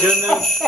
Goodness.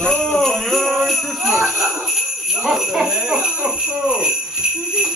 Oh, Merry Christmas!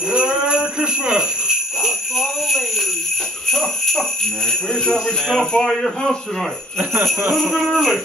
Merry Christmas! We thought we'd stop by your house tonight. A little bit early.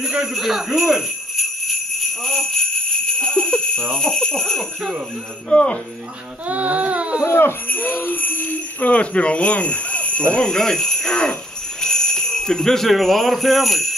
you guys have been good. Well, two of them have been Oh. good. Oh, oh, it's been a long, Oh, a long night. Been visiting a lot of families.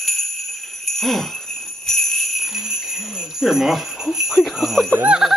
Here, Ma. Oh my oh, goodness.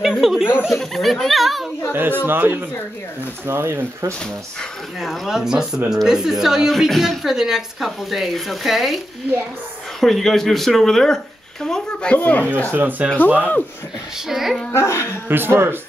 We got something for. And it's not even and it's not even Christmas. Yeah, well, It it's must have been really this is good, so you'll be good for the next couple days, okay? Yes. Wait, you guys gonna sit over there? Come over by Come on. You want to sit on Santa's lap? Sure. Uh, Who's first?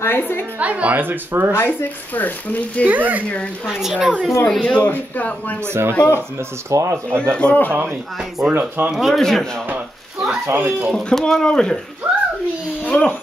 Isaac? Isaac's first? Isaac's first. Let me dig in here and find know Isaac. Come on, name? let's Yeah, go. we've got one with Santa Isaac. Claus and Mrs. Claus. I bet Oh. like Tommy. Isaac. Or no, Tommy gets Isaac. here now, huh? Maybe Tommy told him. Come on over here. Mommy. Oh,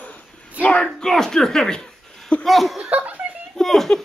my gosh, you're heavy. Oh, oh, oh.